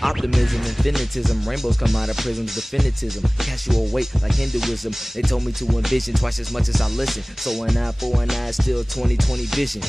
Optimism, infinitism, rainbows come out of prisms, definitism. Casual weight like Hinduism. They told me to envision twice as much as I listen. So an eye for an eye, still 2020 vision.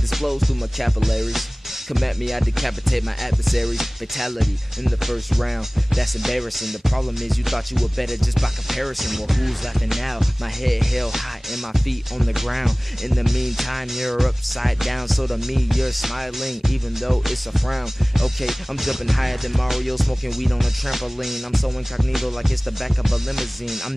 This flows through my capillaries. Come at me, I decapitate my adversaries. Fatality in the first round. That's embarrassing. The problem is you thought you were better just by comparison. Well, who's laughing now? My head held high and my feet on the ground. In the meantime, you're upside down. So to me, you're smiling, even though it's a frown. Okay, I'm jumping higher than Mario, smoking weed on a trampoline. I'm so incognito like it's the back of a limousine. I'm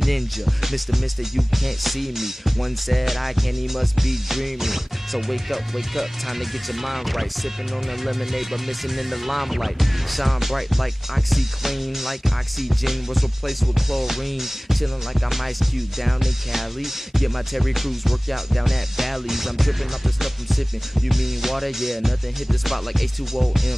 ninja, Mr. Mister, you can't see me. One said I can't, he must be dreaming. So wake up, wake up, time to get your mind right. Sipping on the lemonade, but missing in the limelight. Shine bright like OxiClean, like oxygen was replaced with chlorine. Chilling like I'm Ice Cube down in Cali. Get my Terry Crews workout down at Bally's. I'm tripping off the stuff I'm sipping. You mean water? Yeah, nothing hit the spot like H2O in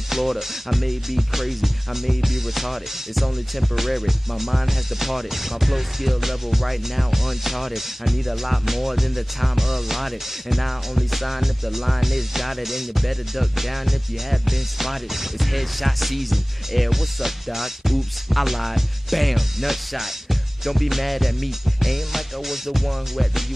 Florida. I may be crazy, I may be retarded. It's only temporary. My mind has departed. My flow skill level right now uncharted. I need a lot more than the time allotted. And I only sign if the line is dotted. And you better duck down if you have been spotted. It's headshot season. Yeah, what's up, Doc? Oops, I lied. Bam, nut shot. Don't be mad at me. Ain't like I was the one who had the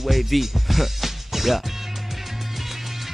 UAV. yeah.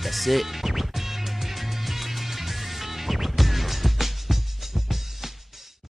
That's it.